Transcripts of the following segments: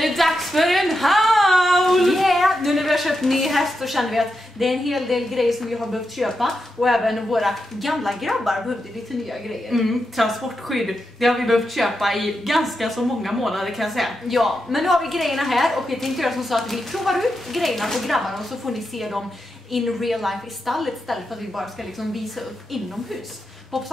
är det dags för en haul! Yeah! Nu när vi har köpt ny häst så känner vi att det är en hel del grejer som vi har behövt köpa och även våra gamla grabbar behövde lite nya grejer. Mm, transportskydd, det har vi behövt köpa i ganska så många månader kan jag säga. Ja, men nu har vi grejerna här och vi tänkte göra som så att vi provar ut grejerna på grabbarna och så får ni se dem in real life i stallet istället för att vi bara ska liksom visa upp inomhus. Hoppas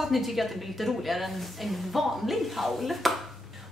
att ni tycker att det blir lite roligare än en vanlig haul.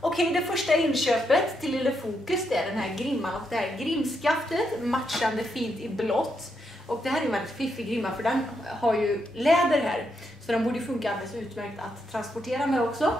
Okej, det första inköpet till Lille Fokus det är den här grimman och det här grimskaftet matchande fint i blått. Och det här är en väldigt fiffig grimma för den har ju läder här. Så den borde ju funka alldeles utmärkt att transportera med också.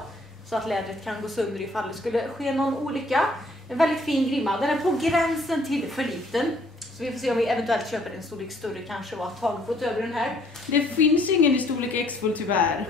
Så att lädret kan gå sönder ifall det skulle ske någon olycka. En väldigt fin grimma. Den är på gränsen till för liten. Så vi får se om vi eventuellt köper en storlek större kanske och att Tage får ta över den här. Det finns ingen i storlek X-full tyvärr.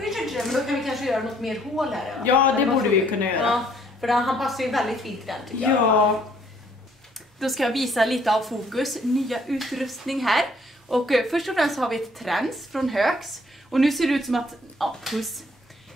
Men då kan vi kanske göra något mer hål här. Ja, det borde vi kunna göra. Ja, för han passar ju väldigt fint i den tycker jag. Ja. Då ska jag visa lite av Fokus nya utrustning här. Och eh, först och främst har vi ett träns från Högs. Och nu ser det ut som att, ja puss.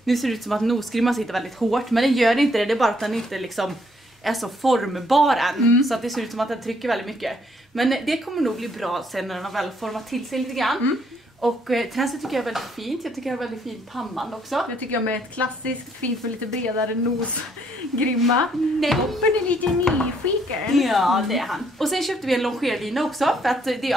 Nu ser det ut som att nosgrimman sitter väldigt hårt, men den gör inte det. Det är bara att den inte liksom är så formbar än. Så att det ser ut som att den trycker väldigt mycket. Men eh, det kommer nog bli bra sen när den har väl format till sig lite grann. Och eh, tränset tycker jag är väldigt fint. Jag tycker det är väldigt fint pannband också. Jag tycker jag med ett klassiskt fint med lite bredare nosgrimma. Nej. Hoppen är lite nyfiken. Ja, det är han. Och sen köpte vi en longerlina också för att det är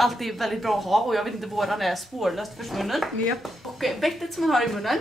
alltid väldigt bra att ha och jag vet inte, våran är spårlöst försvunnen. Japp. Och eh, bettet som man har i munnen,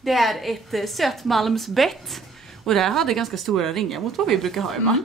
det är ett eh, sötmalmsbett. Och det här hade ganska stora ringar mot vad vi brukar ha Emma.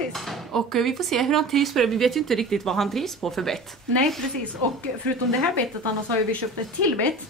Faktiskt. Och eh, vi får se hur han trivs på det. Vi vet ju inte riktigt vad han trivs på för bett. Nej precis och förutom det här bettet Anna så har vi köpt ett till bett.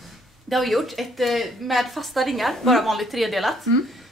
Det har vi gjort, ett eh, med fasta ringar, bara vanligt tredelat.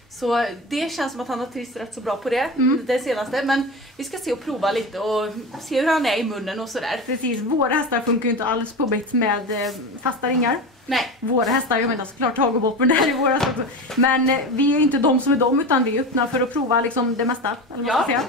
Så det känns som att han har trivts rätt så bra på det, det senaste. Men vi ska se och prova lite och se hur han är i munnen och sådär. Precis, våra hästar funkar ju inte alls på bett med eh, fasta ringar. Nej, Våra hästar, jag menar såklart Tage och Boppen, det här är våra också. Men eh, vi är inte de som är de utan vi är öppna för att prova liksom det mesta. Ja.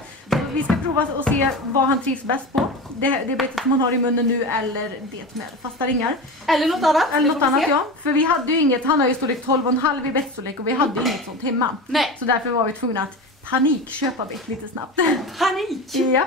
vi ska prova och se vad han trivs bäst på. Det, det bettet som han har i munnen nu eller det med fasta ringar. eller något annat. Eller något annat se. ja. För vi hade ju inget, han har ju storlek 12,5 i bettstorlek och vi hade ju inget sånt hemma. Nej, Så därför var vi tvungna att panikköpa bett lite snabbt. panik! ja.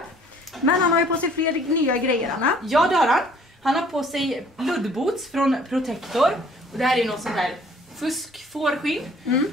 Men han har ju på sig fler nya grejer Anna. Ja det har han. Han har på sig luddboots från Protector. Och det här är något sånt här fusk fårskinn.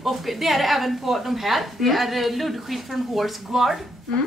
Och det är det även på de här. Det är eh, luddskinn från Horse Guard.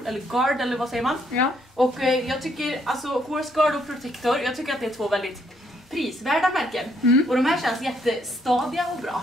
Eller Guard eller vad säger man? Ja. Och eh, jag tycker, alltså Horse Guard och Protector, jag tycker att det är två väldigt prisvärda märken. Och de här känns jättestadiga och bra.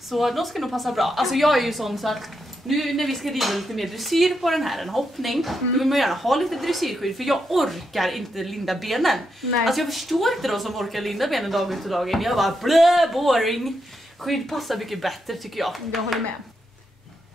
Så de ska nog passa bra. Alltså jag är ju sån så att nu när vi ska rida lite mer dressyr på den här, en hoppning, då vill man gärna ha lite dressyrskydd för jag orkar inte linda benen. Nej. Alltså jag förstår inte de som orkar linda benen dag ut och dag in. Jag bara blö, boring. Skydd passar mycket bättre tycker jag. Jag håller med.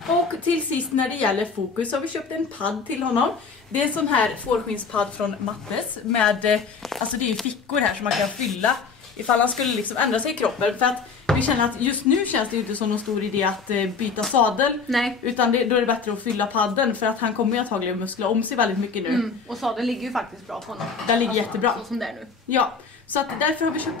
Och till sist när det gäller fokus så har vi köpt en padd till honom. Det är en sån här fårskinspadd från Mattes med, eh, alltså det är fickor här som man kan fylla ifall han skulle liksom ändra sig i kroppen. För att vi känner att just nu känns det inte som någon stor idé att eh, byta sadel. Nej. Utan det, då är det bättre att fylla padden för att han kommer ju antagligen muskla om sig väldigt mycket nu. Mm. Och sadeln ligger ju faktiskt bra på honom. Den ligger jättebra. Så som det är nu. Ja, så att därför har vi köpt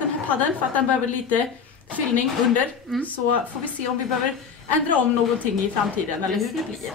den här padden för att den behöver lite fyllning under. Så får vi se om vi behöver ändra om någonting i framtiden eller hur det blir.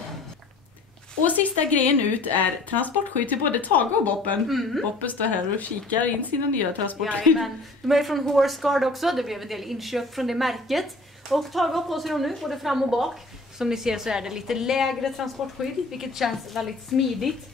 Och sista grejen ut är transportskydd till både Tage och Boppen. Boppen står här och kikar in sina nya transportskydd. Jajamän. De är från Horse Guard också, det blev en del inköp från det märket. Och Tage har på sig dem nu, både fram och bak. Som ni ser så är det lite lägre transportskydd, vilket känns väldigt smidigt.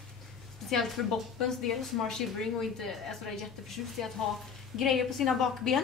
Speciellt för Boppens del som har shivering och inte är sådär jätteförtjust i att ha grejer på sina bakben.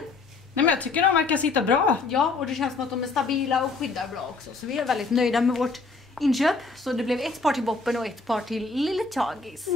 Nej men jag tycker de verkar sitta bra. Ja, och det känns som att de är stabila och skyddar bra också. Så vi är väldigt nöjda med vårt inköp. Så det blev ett par till Boppen och ett par till Lille Tagis.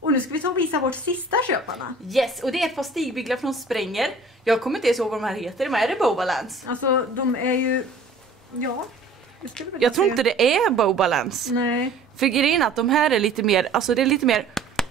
Och nu ska vi ta och visa vårt sista köp, Anna. Yes, och det är ett par stigbyglar från Spränger. Jag kommer inte ens ihåg vad de här heter, men är det Bobalance? Alltså, de är ju... Ja. Jag, Jag tror inte det är Bobalance. Nej. För grejen är att de här är lite mer, alltså det är lite mer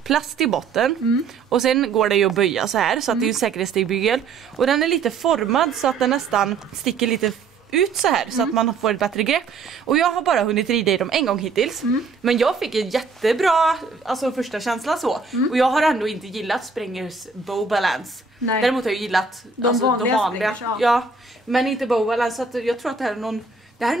plast i botten Mm. och sen går det ju att böja så här så att det är ju en säkerhetsstigbygel och den är lite formad så att den nästan sticker lite ut så här så Mm. att man får ett bättre grepp. Och jag har bara hunnit rida i dem en gång hittills. Mm. Men jag fick en jättebra alltså första känsla så. Mm. Och jag har ändå inte gillat Sprängers Bow Balance. Nej. Däremot har jag gillat De alltså, vanliga de vanliga. Sprängers, ja. Ja. Men inte Bow Balance så att jag tror att det här är någon Det här är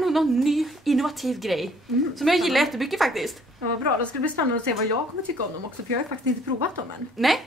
nog någon ny innovativ grej som jag gillar jättemycket faktiskt. Ja, vad bra. Då ska det bli spännande att se vad jag kommer tycka om dem också för jag har faktiskt inte provat dem än. Nej,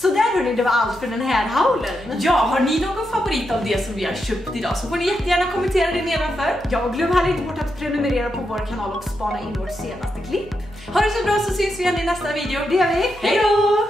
Så där hörni, det var allt för den här haulen. Ja, har ni någon favorit av det som vi har köpt idag så får ni jättegärna kommentera det nedanför. Ja, glöm heller inte bort att prenumerera på vår kanal och spana in vårt senaste klipp. Ha det så bra så syns vi igen i nästa video. Det gör vi. Hej då!